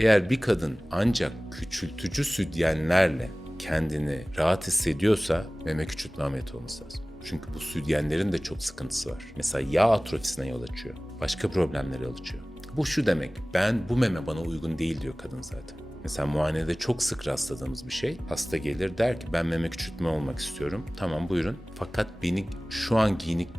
Eğer bir kadın ancak küçültücü sütyenlerle kendini rahat hissediyorsa meme küçültme ameliyatı olması lazım. Çünkü bu sütyenlerin de çok sıkıntısı var. Mesela yağ atrofisine yol açıyor. Başka problemlere yol açıyor. Bu şu demek, ben bu meme bana uygun değil diyor kadın zaten. Mesela muayenede çok sık rastladığımız bir şey. Hasta gelir der ki ben meme küçültme olmak istiyorum. Tamam buyurun. Fakat beni şu an giyinik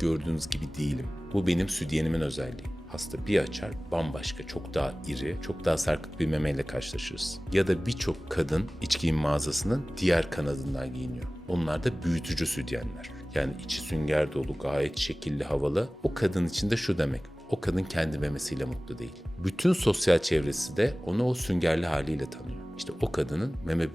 gördüğünüz gibi değilim. Bu benim sütyenimin özelliği. Hasta bir açar bambaşka çok daha iri, çok daha sarkık bir memeyle karşılaşırız. Ya da birçok kadın iç giyim mağazasının diğer kanadından giyiniyor. Onlar da büyütücü sütyenler. Yani içi sünger dolu, gayet şekilli, havalı. O kadın için de şu demek. O kadın kendi memesiyle mutlu değil. Bütün sosyal çevresi de onu o süngerli haliyle tanıyor. İşte o kadının meme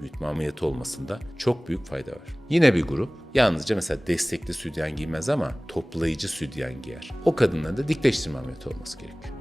büyütme ameliyatı olmasında çok büyük fayda var. Yine bir grup yalnızca mesela destekli sütyen giymez ama toplayıcı sütyen giyer. O kadınların da dikleştirme ameliyatı olması gerekiyor.